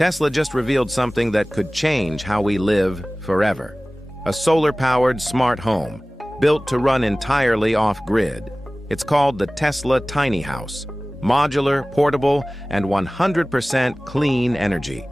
Tesla just revealed something that could change how we live forever. A solar-powered smart home, built to run entirely off-grid. It's called the Tesla Tiny House. Modular, portable, and 100% clean energy.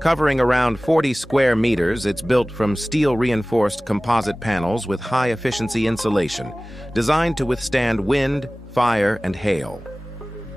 Covering around 40 square meters, it's built from steel-reinforced composite panels with high-efficiency insulation, designed to withstand wind, fire, and hail.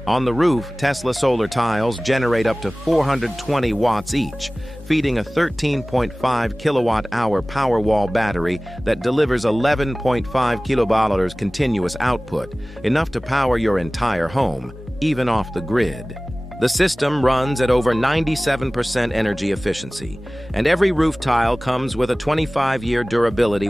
On the roof, Tesla solar tiles generate up to 420 watts each, feeding a 13.5 kilowatt-hour Powerwall battery that delivers 11.5 kilowatt continuous output, enough to power your entire home, even off the grid. The system runs at over 97% energy efficiency, and every roof tile comes with a 25-year durability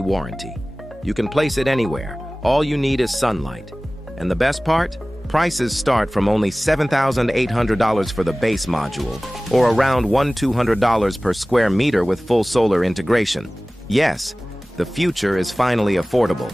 warranty. You can place it anywhere. All you need is sunlight. And the best part? Prices start from only $7,800 for the base module, or around $1,200 per square meter with full solar integration. Yes, the future is finally affordable.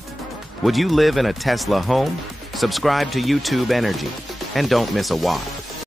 Would you live in a Tesla home? Subscribe to YouTube Energy, and don't miss a watt.